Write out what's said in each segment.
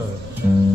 Hum.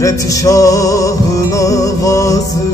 Hazreti Şah'ın avazı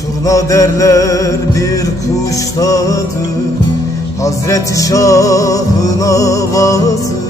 Turna derler bir kuştadır Hazreti Şah'ın avazı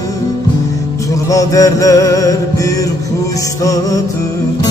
Turna derler bir kuştadır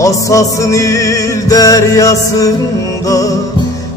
Asasın il deryasında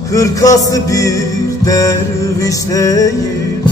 Hırkası bir derviş değil.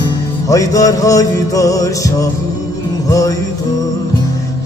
Haydar haydar şahım haydar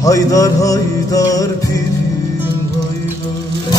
Haydar haydar pirim haydar.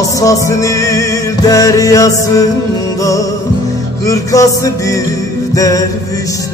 Asasın il deryasında Hırkası bir derviş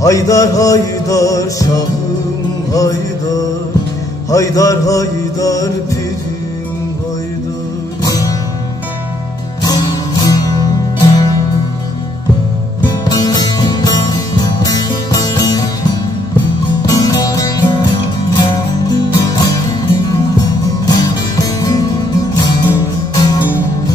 Haydar haydar şahım haydar. Haydar haydar pirim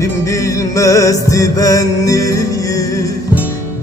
Alim bilmezdi benliği.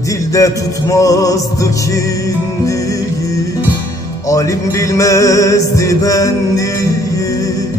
Dilde tutmazdı kinliği. Alim bilmezdi benliği.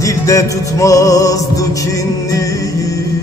Dilde tutmazdı kinliği.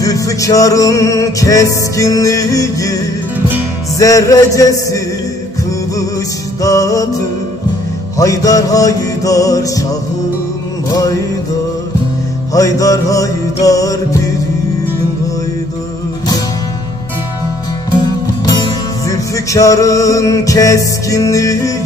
Zülfükarın keskinliği. Zerrecesi kılıçtadır Haydar haydar şahım haydar Haydar haydar pirim haydar. Zülfükarın keskinliği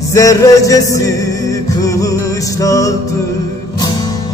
Zerrecesi kılıçtadır.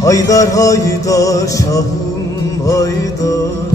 Haydar haydar şahım haydar.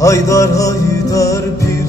Haydar haydar pirim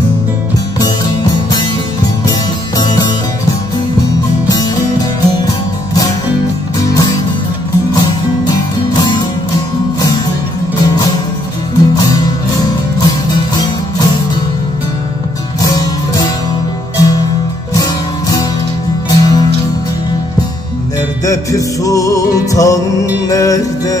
Nerede pir sultan nerede?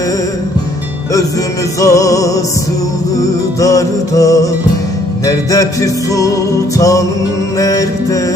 Özümüz asıldı darda. Nerede pir sultan nerede?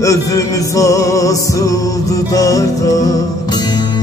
Özümüz asıldı darda.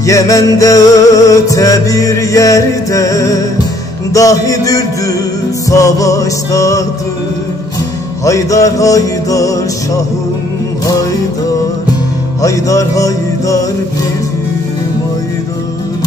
Yemen'de öte bir yerde Dahi dürdü savaştadır. Haydar haydar şahım haydar Haydar haydar pirim haydar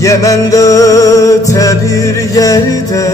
Yemen'de öte bir yerde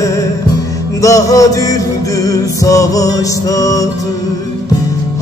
Daha dürdü savaştadır.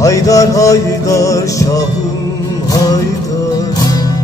Haydar haydar şahım haydar.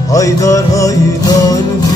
Haydar haydar